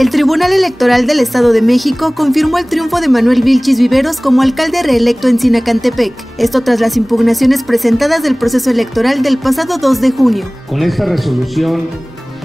El Tribunal Electoral del Estado de México confirmó el triunfo de Manuel Vilchis Viveros como alcalde reelecto en Sinacantepec. Esto tras las impugnaciones presentadas del proceso electoral del pasado 2 de junio. Con esta resolución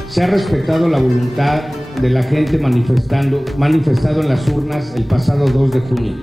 se ha respetado la voluntad de la gente manifestando, manifestado en las urnas el pasado 2 de junio.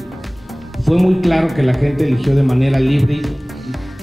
Fue muy claro que la gente eligió de manera libre,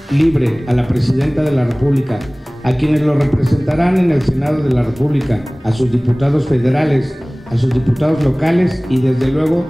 libre a la presidenta de la República, a quienes lo representarán en el Senado de la República, a sus diputados federales, a sus diputados locales y desde luego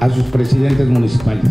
a sus presidentes municipales.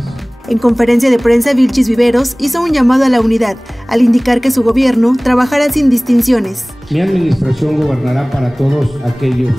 En conferencia de prensa, Vilchis Viveros hizo un llamado a la unidad, al indicar que su gobierno trabajará sin distinciones. Mi administración gobernará para todos aquellos,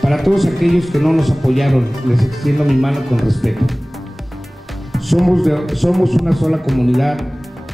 para todos aquellos que no nos apoyaron, les extiendo mi mano con respeto. Somos, de, somos una sola comunidad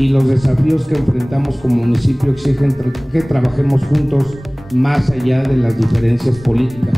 y los desafíos que enfrentamos como municipio exigen que trabajemos juntos más allá de las diferencias políticas.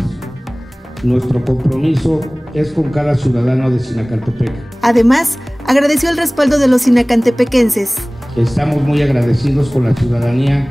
Nuestro compromiso es con cada ciudadano de Sinacantepec. Además, agradeció el respaldo de los sinacantepequenses. Estamos muy agradecidos con la ciudadanía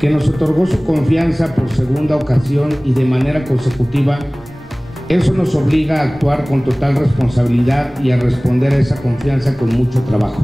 que nos otorgó su confianza por segunda ocasión y de manera consecutiva. Eso nos obliga a actuar con total responsabilidad y a responder a esa confianza con mucho trabajo.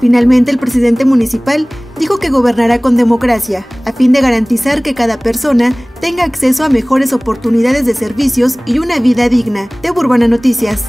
Finalmente, el presidente municipal dijo que gobernará con democracia, a fin de garantizar que cada persona tenga acceso a mejores oportunidades de servicios y una vida digna. De Urbana Noticias.